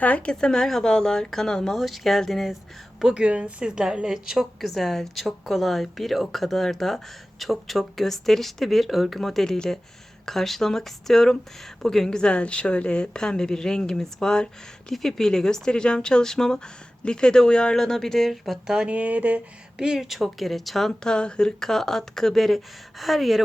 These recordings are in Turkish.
Herkese merhabalar. Kanalıma hoş geldiniz. Bugün sizlerle çok güzel, çok kolay, bir o kadar da çok çok gösterişli bir örgü modeliyle karşılamak istiyorum. Bugün güzel şöyle pembe bir rengimiz var. Lif ipiyle göstereceğim çalışmamı. Life de uyarlanabilir, battaniyeye de birçok yere çanta, hırka, atkı, bere her yere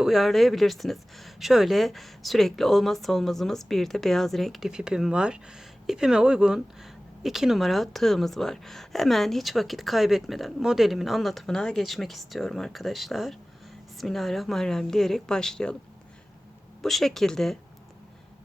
uyarlayabilirsiniz. Şöyle sürekli olmazsa olmazımız bir de beyaz renk lif ipim var. İpime uygun 2 numara tığımız var. Hemen hiç vakit kaybetmeden modelimin anlatımına geçmek istiyorum arkadaşlar. Bismillahirrahmanirrahim diyerek başlayalım. Bu şekilde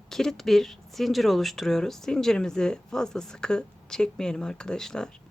kilit bir zincir oluşturuyoruz. Zincirimizi fazla sıkı çekmeyelim arkadaşlar.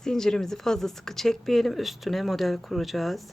Zincirimizi fazla sıkı çekmeyelim. Üstüne model kuracağız.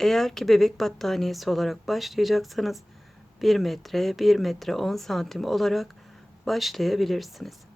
Eğer ki bebek battaniyesi olarak başlayacaksanız 1 metre, 1 metre 10 santim olarak başlayabilirsiniz.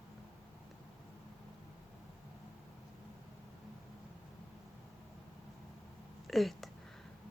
Evet.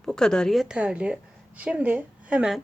Bu kadar yeterli. Şimdi hemen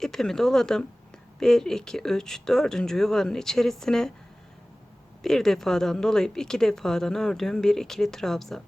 ipimi doladım. 1, 2, 3, 4. yuvanın içerisine bir defadan dolayıp iki defadan ördüğüm bir ikili trabzan.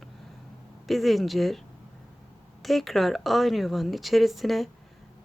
Bir zincir, tekrar aynı yuvanın içerisine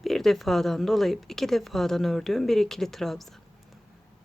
bir defadan dolayıp iki defadan ördüğüm bir ikili trabzan.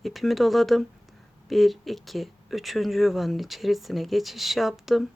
İpimi doladım. 1 2 3. yuvanın içerisine geçiş yaptım.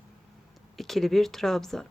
İkili bir trabzan.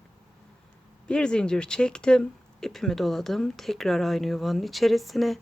Bir zincir çektim. ipimi doladım. Tekrar aynı yuvanın içerisine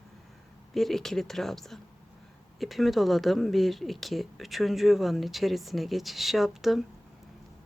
bir ikili trabzan. İpimi doladım. 1 2 3. yuvanın içerisine geçiş yaptım.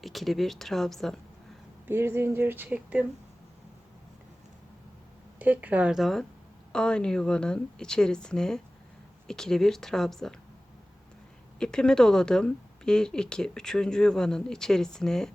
İkili bir trabzan bir zincir çektim. Tekrardan aynı yuvanın içerisine ikili bir trabzan. İpimi doladım. 1 2 3. yuvanın içerisine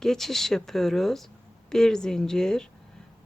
geçiş yapıyoruz. Bir zincir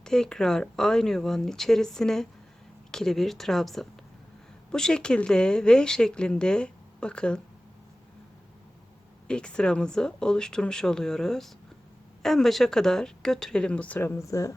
tekrar aynı yuvanın içerisine ikili bir trabzan. Bu şekilde V şeklinde bakın ilk sıramızı oluşturmuş oluyoruz en başa kadar götürelim bu sıramızı.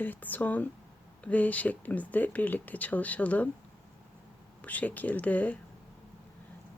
Evet son V şeklimizde birlikte çalışalım. Bu şekilde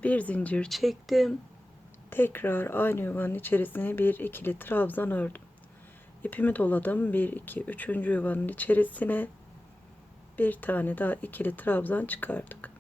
bir zincir çektim. Tekrar aynı yuvanın içerisine bir ikili trabzan ördüm. İpimi doladım. 1 2 3. yuvanın içerisine bir tane daha ikili trabzan çıkardık.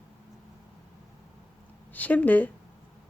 Şimdi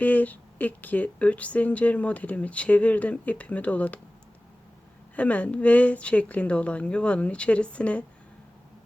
1 2 3 zincir modelimi çevirdim ipimi doladım. Hemen V şeklinde olan yuvanın içerisine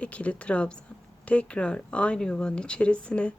ikili trabzan tekrar aynı yuvanın içerisine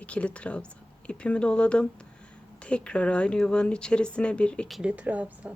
ikili trabzan ipimi doladım. Tekrar aynı yuvanın içerisine bir ikili trabzan.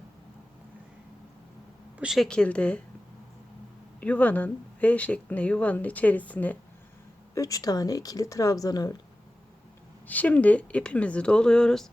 Bu şekilde yuvanın V şeklinde yuvanın içerisine 3 tane ikili trabzan ördüm Şimdi ipimizi doluyoruz.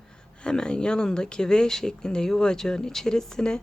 Hemen yanındaki V şeklinde yuvacığın içerisine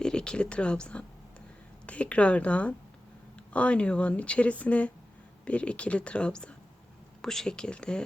bir ikili trabzan. Tekrardan aynı yuvanın içerisine bir ikili trabzan. Bu şekilde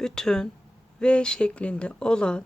bütün V şeklinde olan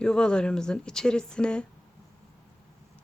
yuvalarımızın içerisine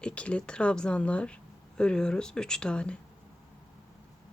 ikili trabzanlar örüyoruz. 3 tane.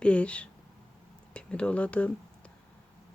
1 ipimi doladım.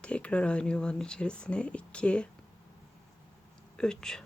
Tekrar aynı yuvanın içerisine 2 3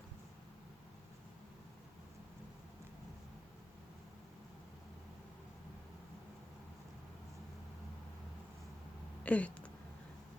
Evet.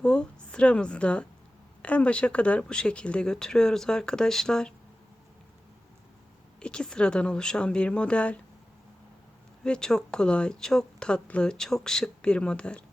Bu sıramızda en başa kadar bu şekilde götürüyoruz arkadaşlar. İki sıradan oluşan bir model ve çok kolay, çok tatlı, çok şık bir model.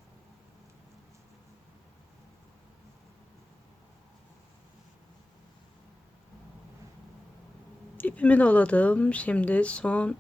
İpimi doladım. Şimdi son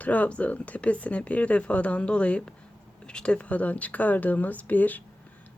trabzanın tepesine bir defadan dolayıp üç defadan çıkardığımız bir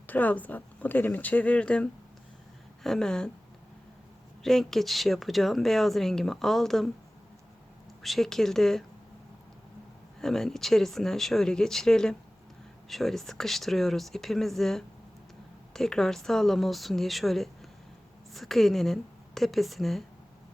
trabzan. Modelimi çevirdim. Hemen renk geçişi yapacağım. Beyaz rengimi aldım. Bu şekilde hemen içerisinden şöyle geçirelim. Şöyle sıkıştırıyoruz ipimizi. Tekrar sağlam olsun diye şöyle sık iğnenin tepesine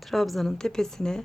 trabzanın tepesine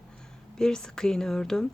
bir sık iğne ördüm.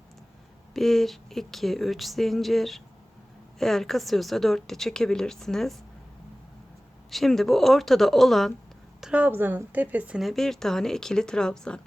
1 2 3 zincir. Eğer kasıyorsa 4 de çekebilirsiniz. Şimdi bu ortada olan trabzanın tepesine bir tane ikili trabzan.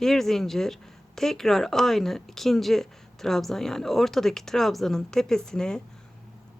Bir zincir. Tekrar aynı ikinci trabzan yani ortadaki trabzanın tepesine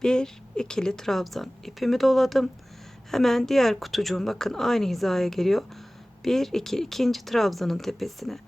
bir ikili trabzan. İpimi doladım. Hemen diğer kutucuğum bakın aynı hizaya geliyor. 1 2 ikinci trabzanın tepesine.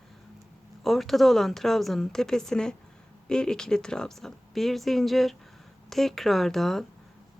Ortada olan trabzanın tepesine bir ikili trabzan. Bir zincir. Tekrardan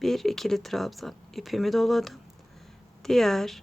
bir ikili trabzan. İpimi doladım. Diğer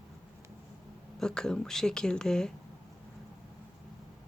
bakın bu şekilde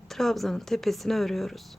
trabzanın tepesine örüyoruz.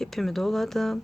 İpimi doladım.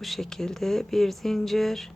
Bu şekilde bir zincir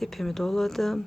ipimi doladım.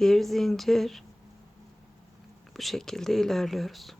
Bir zincir bu şekilde ilerliyoruz.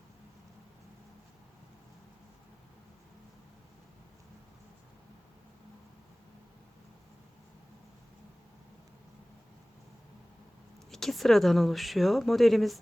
İki sıradan oluşuyor. Modelimiz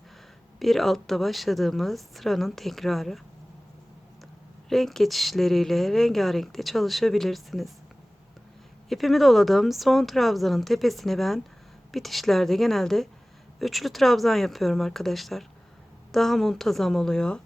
bir altta başladığımız sıranın tekrarı. Renk geçişleriyle rengarenkte çalışabilirsiniz. İpimi doladım. Son trabzanın tepesine ben bitişlerde genelde üçlü trabzan yapıyorum arkadaşlar. Daha muntazam oluyor.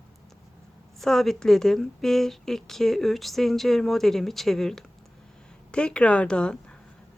Sabitledim. 1, 2, 3 zincir modelimi çevirdim. Tekrardan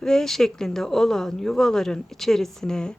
V şeklinde olan yuvaların içerisine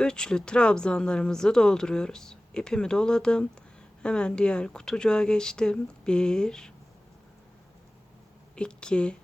üçlü trabzanlarımızı dolduruyoruz. İpimi doladım. Hemen diğer kutucuğa geçtim. 1 2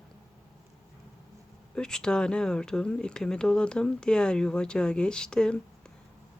3 tane ördüm. İpimi doladım. Diğer yuvacığa geçtim.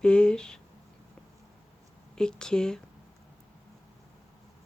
1 2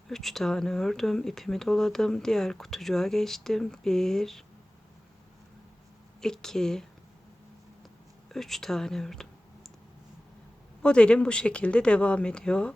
3 tane ördüm. İpimi doladım. Diğer kutucuğa geçtim. 1 2 3 tane ördüm. Modelim bu şekilde devam ediyor.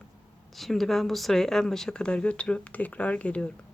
Şimdi ben bu sırayı en başa kadar götürüp tekrar geliyorum.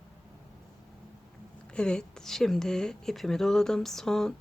Evet, şimdi ipimi doladım. Son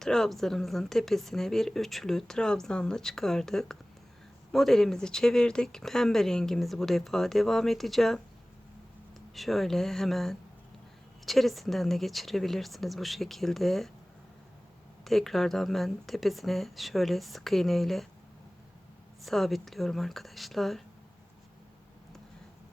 trabzanımızın tepesine bir üçlü trabzanla çıkardık. Modelimizi çevirdik. Pembe rengimizi bu defa devam edeceğim. Şöyle hemen içerisinden de geçirebilirsiniz bu şekilde. Tekrardan ben tepesine şöyle sık iğne ile sabitliyorum arkadaşlar.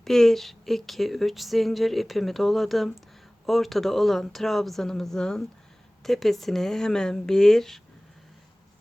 1 2 3 zincir ipimi doladım. Ortada olan trabzanımızın tepesine hemen bir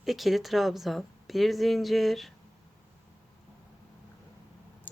ikili trabzan, bir zincir.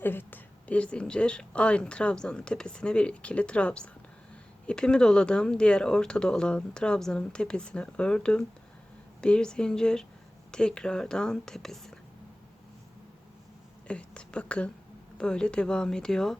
Evet, bir zincir. Aynı trabzanın tepesine bir ikili trabzan. İpimi doladım. Diğer ortada olan trabzanın tepesine ördüm. Bir zincir. Tekrardan tepesine. Evet, bakın böyle devam ediyor.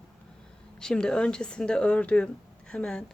Şimdi öncesinde ördüğüm hemen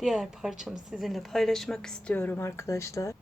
diğer parçamı sizinle paylaşmak istiyorum arkadaşlar.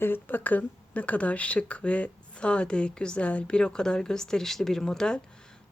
Evet bakın ne kadar şık ve sade, güzel, bir o kadar gösterişli bir model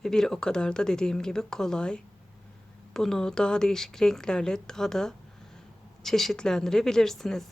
ve bir o kadar da dediğim gibi kolay. Bunu daha değişik renklerle daha da çeşitlendirebilirsiniz.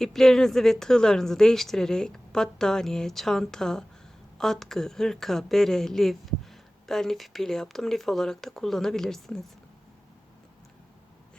İplerinizi ve tığlarınızı değiştirerek battaniye, çanta, atkı, hırka, bere, lif. Ben lif ipiyle yaptım. Lif olarak da kullanabilirsiniz.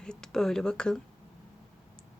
Evet böyle bakın.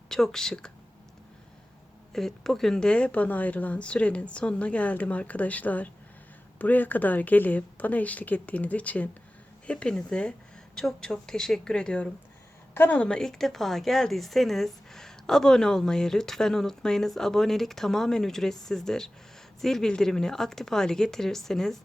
Çok şık. Evet bugün de bana ayrılan sürenin sonuna geldim arkadaşlar. Buraya kadar gelip bana eşlik ettiğiniz için hepinize çok çok teşekkür ediyorum. Kanalıma ilk defa geldiyseniz abone olmayı lütfen unutmayınız. Abonelik tamamen ücretsizdir. Zil bildirimini aktif hale getirirseniz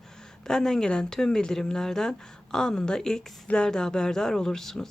benden gelen tüm bildirimlerden anında ilk sizler de haberdar olursunuz.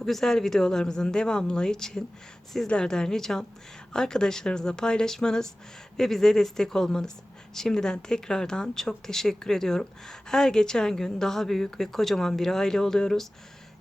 Bu güzel videolarımızın devamlılığı için sizlerden ricam arkadaşlarınızla paylaşmanız ve bize destek olmanız. Şimdiden tekrardan çok teşekkür ediyorum. Her geçen gün daha büyük ve kocaman bir aile oluyoruz.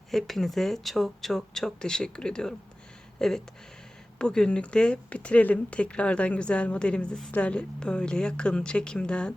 Hepinize çok çok çok teşekkür ediyorum. Evet. Bugünlük de bitirelim. Tekrardan güzel modelimizi sizlerle böyle yakın çekimden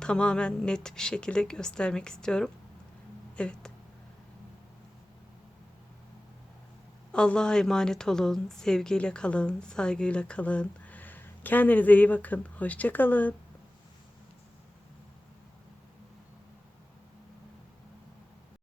tamamen net bir şekilde göstermek istiyorum. Evet. Allah'a emanet olun. Sevgiyle kalın, saygıyla kalın. Kendinize iyi bakın. Hoşça kalın.